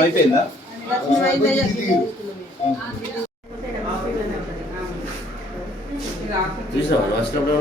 అయిపోయిందా చూసినావా? వచ్చినప్పుడు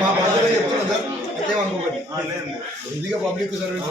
మా బాధలో చెప్తున్నా సార్ అదేమనుకోకండి ఇదిగా పబ్లిక్ సర్వీస్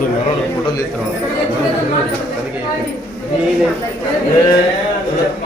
ఫోటోలు తీస్తున్నాం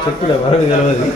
చెప్పులే మనకు తెలియదు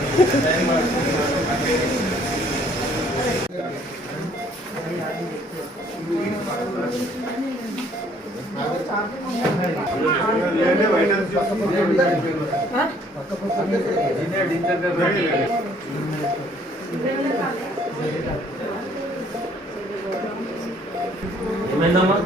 ఏమైందమ్మా?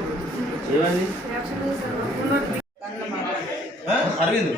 ఏమైంది? అరవింద్.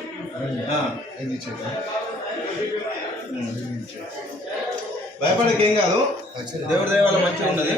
భయపడక ఏం కాదు. దేవుడి దయ వల్ల మంచిగా ఉన్నది.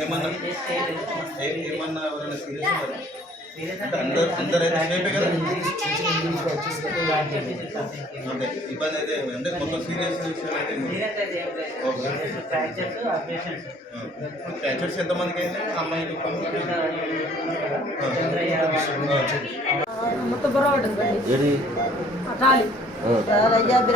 ఏమన్నా ఏమన్నా ఎవరైనా సీరియస్ అయితే ఇబ్బంది అయితే అంటే మొత్తం సీరియస్ అయితే ఫ్రాక్చర్స్ ఎంతమందికి మొత్తం బుర్ర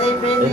అయిపోయింది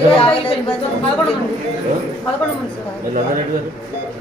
గారు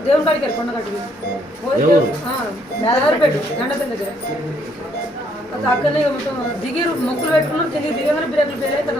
దేవుని కాడికి వెళ్ళి కొండ కాడికి పోయి ఎవరు? దేవుడు- ఆ, మేదరపేట గండపల్లి దగ్గర అక్కడనే మొత్తం దిగిరు మొక్కులు పెట్టుకున్నారు దిగి దిగగానే బ్రేకులు ఫెయిల్ అయితే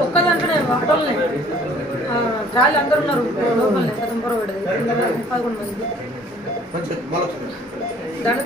ఒక్క దాంట్లోనే ఆటోలనే. ఆ, ట్రాలీ అందరు ఉన్నారు. లోపలనే పదకొండు మంది దండ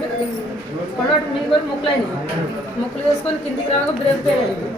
కొన్నాడు మీద పోయి మొక్కులు అయినాయి. మొక్కులు వేసుకొని కిందికి రాగా బ్రేక్ ఫెయిల్ అయింది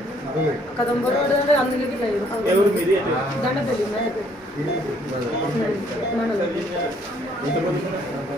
కథం బుర్ర పడ్డదంటే అందుకే ఇట్లా అయ్యింది. దండపల్లి మేదపల్లి మండలం.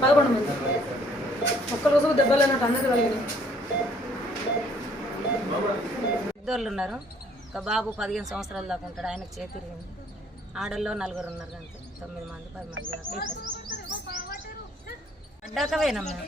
పదకొండు మంది. ఒక్క రోజు దెబ్బలు అన్నట్టు అందరికి పెద్దోళ్ళు ఉన్నారు. ఒక బాబు పదిహేను సంవత్సరాల దాకా ఉంటాడు. ఆయనకు చేతిరిగింది ఆడల్లో నలుగురు ఉన్నారు అంతే. తొమ్మిది మంది పది మంది. పడ్డాక పోయినాం మేము.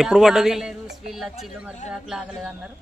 ఎప్పుడు పడ్డది? స్పీడ్ వచ్చిళ్ళు మరి బ్రాకులు ఆగలేదు అన్నారు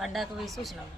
పడ్డాక పోయి చూసినాం.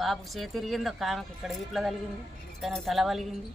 బాబుకు చేతి తిరిగింది ఒక ఆమెకు ఇక్కడ ఈపులో తలిగింది తనకు తల వలిగింది.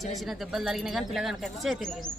చిన్న చిన్న దెబ్బలు తలిగినాయి కానీ పిల్లగానికి అయితే చేతి తిరిగింది.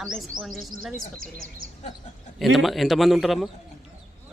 అంబులెన్స్ ఫోన్ చేసినట్లు తీసుకొచ్చారు. ఎంత ఎంతమంది ఉంటారమ్మా?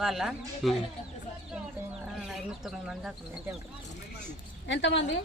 వాళ్ళ ఎనిమిది తొమ్మిది మంది దాకా ఉంది. అంతే ఉంటారు ఎంతమంది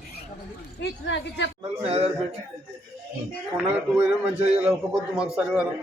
కొండగట్టు పోయినా మంచిగా ఇలా పొద్దు మాకు శనివారం.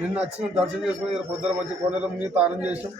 నిన్న వచ్చిన దర్శనం చేసుకుని ఇలా పొద్దున మంచి కొండల ముందు తానం చేసాం.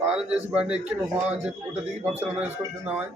తానం చేసి బండి ఎక్కి నువ్వు అని చెప్పి గుట్ట దిగి పక్షులు అన్న వేసుకొని తిన్నామని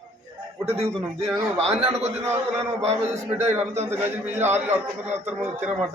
గుట్ట దిగుతున్నాం. దిగాను వాడిని అనుకో తిన్నాం అనుకున్నాను మా బాబాయ్ చూసి బిడ్డ ఇక్కడ అంతా అంత గజలు మీద ఆరు ఆడుకుంటున్నారు అత్తరు తినమాట.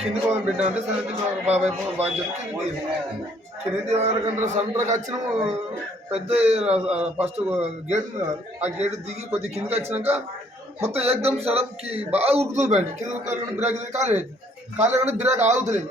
కింది పోదాం బిడ్డ అంటే సరే తిన్నా బాబాయ్ చెప్పి కింది దిగాం. కింది దిగకుండా సంటర్కి వచ్చినాము పెద్ద ఫస్ట్ గేట్ ఆ గేట్ దిగి కొద్ది కిందకి వచ్చినాక మొత్తం ఏకదం సడప్కి బాగా ఉరుకుతుంది బండి కింద బ్రేక్ దిగి కాలు వేయగానే బ్రేక్ ఆగుతలేదు.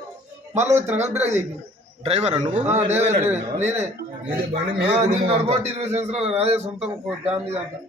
మళ్ళీ వచ్చినా కానీ బ్రేక్ దిగి డ్రైవర్ నువ్వు? నేనే నేను. నడబట్టి ఇరవై సంవత్సరాలు రాజే సొంతం ఒక ఫ్యామిలీ దాంట్లో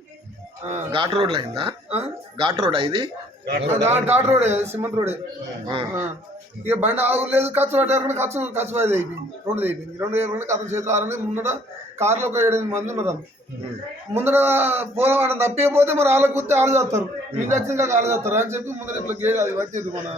ఆ, ఘాట్ రోడ్ అయిందా? ఘాట్ రోడ్ ఇది? ఘాట్ రోడే సిమెంట్ రోడే. ఇక బండి ఆగులేదు ఖర్చు పట్టారు ఖర్చు ఖర్చు అది అయిపోయింది రెండు అయిపోయింది. రెండు అయిపోయింది అతని చేతులు ఆరని ముందర కార్లో ఒక ఏడెనిమిది మంది ఉన్నారు. ముందర పోలం ఆడ తప్పిపోతే మరి వాళ్ళకి గుర్తి ఆలు చేస్తారు. మీకు వచ్చిందా ఆలు చేస్తారు అని చెప్పి ముందర ఇట్లా గేట్ అది పట్టింది మన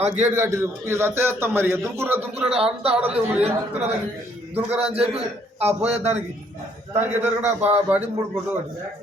ఆ గేట్ కట్టింది ఇక సత్యేస్తాం మరి. దుర్కురా దుర్కురా అంతా ఆడలేదు మరి ఏం దుర్కురా దుర్కరా అని చెప్పి ఆ పోయే దానికి. దానికి ఎదురు కూడా బా బాడీ మూడు కొట్టు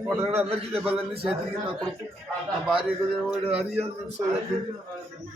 కొట్టు అందరికీ దెబ్బలన్నీ చేతికి నా కొడుకు. నా భార్యకు దేవుడు అది.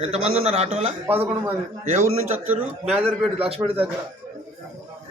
ఎంతమంది ఉన్నారు ఆటోలో? పదకొండు మంది. ఏ ఊరు నుంచి వస్తారు మేదర్పేట లక్ష్మీపేట దగ్గర.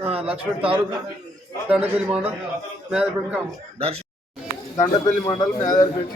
ఆ, లక్ష్మీపేట తాలూకా దండపల్లి మండలం. మేదర్పేట కామ దండపల్లి మండలం మేదర్పేట.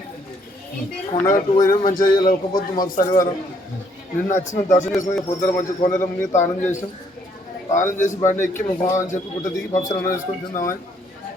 కొండగట్టు పోయినా మంచిగా ఇలా ఒక పొద్దు మాకు శనివారం. నిన్న వచ్చిన దర్శనం చేసుకుని పొద్దున మంచిగా కొండల ముందు తానం చేసాం తానం చేసి బండి ఎక్కి మా అని చెప్పి గుట్ట దిగి పక్షులు అన్న వేసుకొని తిందామని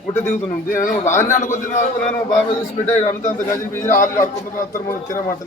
గుట్ట దిగుతున్నాం. నేను బాగానే అనుకుని తిన్నాను బాబాయ్ చూసి బిడ్డ అంత అంత గజి బిజి ఆరు ఆడుకుంటున్నా అత్తరు మనం తినమాట.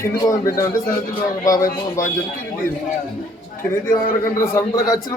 కింది పోదాం బిడ్డ అంటే సరే బాబాయ్ పోదాం బాగా అని చెప్పి కింది కింది దిగకుండా సెంటర్కి వచ్చిన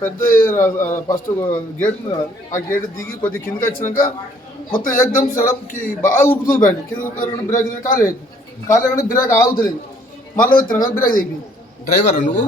పెద్ద ఫస్ట్ గేట్ ఉంది ఆ గేట్ దిగి కొద్దిగా కిందకి వచ్చినాక మొత్తం ఎగ్దమ్ సడప్కి బాగా ఉరుకుతుంది బండి కింద ఉరుకుతుంది బ్రేక్ కాలు కాలు బ్రేక్ ఆగుతలేదు. మళ్ళీ వచ్చిన కానీ బ్రేక్ అయిపోయింది. డ్రైవర్ నువ్వు?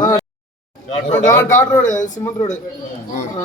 ఘాట్ రోడే. సిమెంట్ రోడే ఆ.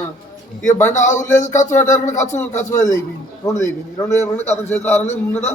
ఇక బండి ఆగులేదు ఖర్చు పట్టారు ఖర్చు ఖర్చు అది అయిపోయింది. రెండు అయిపోయింది. రెండు అయిపోయింది అతని చేతులు ఆరని ముందర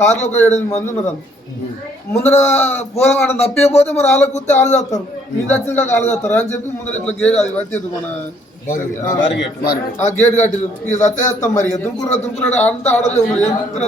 కార్లో ఒక ఏడెనిమిది మంది ఉన్నారు వాళ్ళు. ముందర పోదాం ఆడ తప్పిపోతే మరి వాళ్ళకి గుర్తి ఆలు చేస్తారు. మీకు వచ్చింది ఆలు చేస్తారు అని చెప్పి ముందర ఇట్లా గేట్ అది పట్టింది మన ఆ గేట్ కట్టిరు. ఇక సత్యేస్తాం మరి దుంకురా దుంకురా అంతా ఆడలేదు ఏం దుంకురా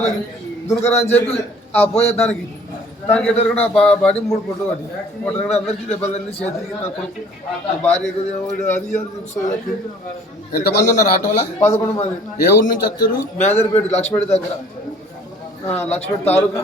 దుంకురా అని చెప్పి ఆ పోయే దానికి దానికి కూడా బా బాడీ మూడు కొట్టు కొట్టు కూడా అందరికీ దెబ్బలన్నీ చేతికి నా కొడుకు. దేవుడు అది. ఎంతమంది ఉన్నారు ఆటోలో పదకొండు మంది. ఏ ఊరు నుంచి వస్తారు? మేదర్పేట లక్ష్మీపేట దగ్గర. లక్ష్మీపేట తాలూకా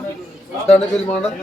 దండపల్లి మండలం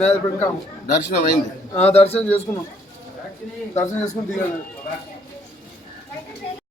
మేదర్పేట కామ దర్శనం అయింది. దర్శనం చేసుకున్నాం. దర్శనం చేసుకుని దిగాను